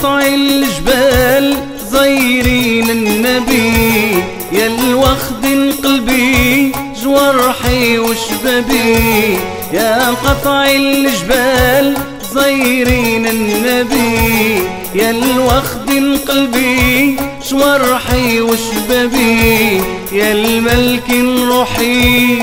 قطع الجبال زايرين النبي يا الوخد قلبي جوارحي وشبابي. يا قطع الجبال زايرين النبي يا الوخد قلبي شورحي وشبابي. يا الملك روحي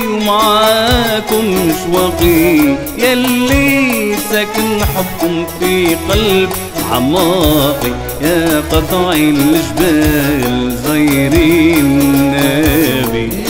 ومعاكم شوقي يا اللي ساكن حبكم في قلب عماقي يا قطع الجبال زايرين النبي.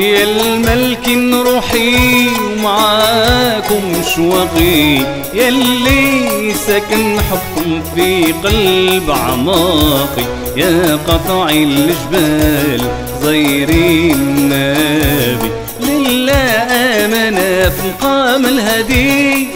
يا الملك روحي ومعاكم شوقي يلي سكن حبكم في قلب عماقي. يا قطع الجبال زيرين النبي. لله آمنا في مقام الهدي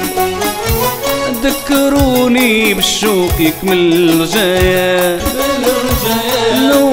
ذكروني بالشوق يكمل بالرجاء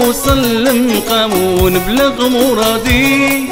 نوصل لمقام ونبلغ مرادي.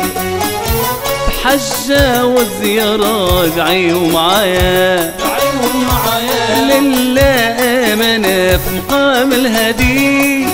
بحجة وزيارة ادعيوا معايا تعيوا معايا لله آمنا في مقام الهدي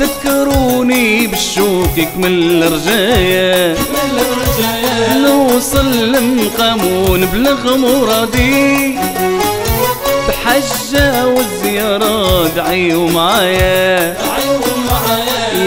ذكروني بالشوق يكمل رجايا نوصل لمقام ونبلغ مرادي. بحجة والزيارة ادعيوا معايا تعيوا معايا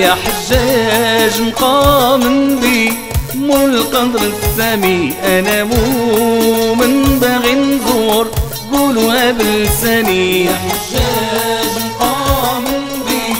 يا حجاج مقام بي مو القدر السامي أنا مو من باغي نزور قولوها بلساني حجاج قام بي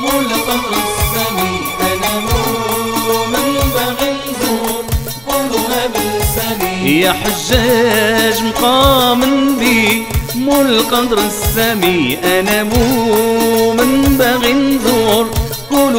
مول قبر السمي أنا مؤمن باغي نزور قولوها بلساني يا حجاج مقام بي مو القدر السامي أنا مو من باغي نزور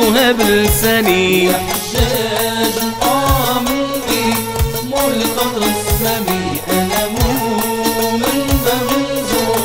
قولوها بلساني. حجاج مول السمي أنا مؤمن باغي نزور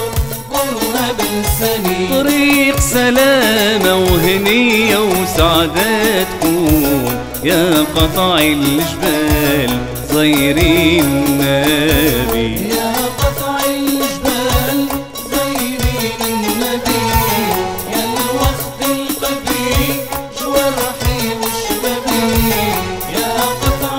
قولوها بلساني. طريق سلامة وهنية وسعادة تكون يا قطع الجبال زيرين النبي.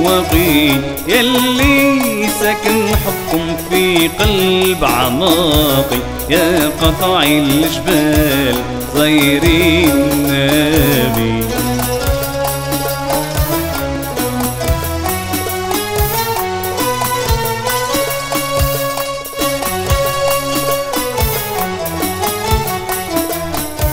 شوقي يلي سكن حبكم في قلب عماقي. يا قطع الجبال زيرين النبي.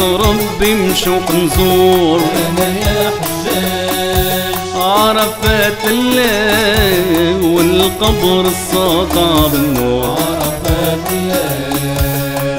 ربي مشوق نزور. أنا يا حجاج عرفات الله والقبر الساطع بالنور. عرفات الله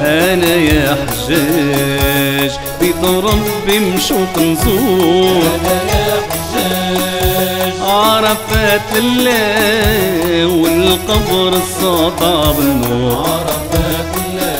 أنا يا حجاج بيت ربي مشوق نزور. أنا يا حجاج عرفات الله والقبر الساطع بالنور. عرفات الله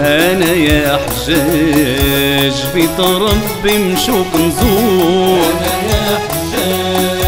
أنا يا حجاج بيت ربي مشوق نزور يا حجاج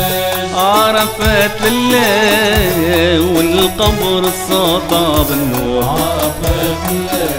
عرفات الله والقبر الساطع بالنور عرفات الله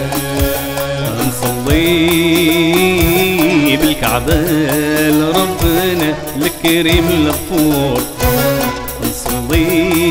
نصلي بالكعبة لربنا الكريم الغفور. نصلي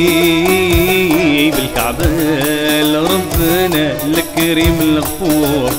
حال ربنا الكريم الغفور.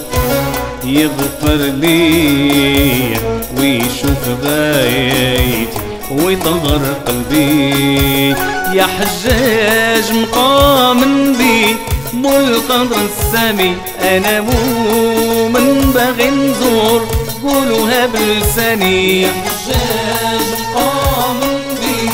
يغفر لي ويشوف غايتي ويطهر قلبي. يا حجاج مقام بي مو القدر السامي أنا مؤمن باغي نزور قولوها بلساني. حجاج قام بي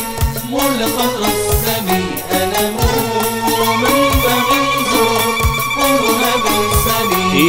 مول قدر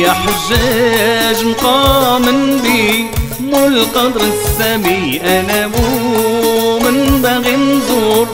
يا حجاج مقام بي مو القدر السامي أنا مؤمن باغي نزور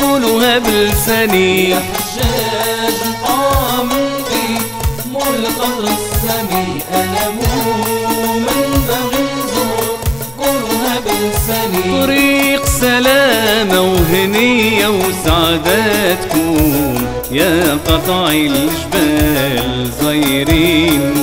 قولوها بلساني. حجاج قام بي مول قدر السمي أنا مؤمن باغي نزور قولها بلساني. طريق سلامة وهنية وسعادة تكون يا قطع الجبال زيرين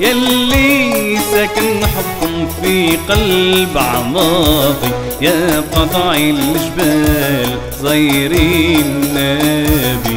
يلي سكن حبكم في قلب عماقي يا قطع الجبال زيرين النبي.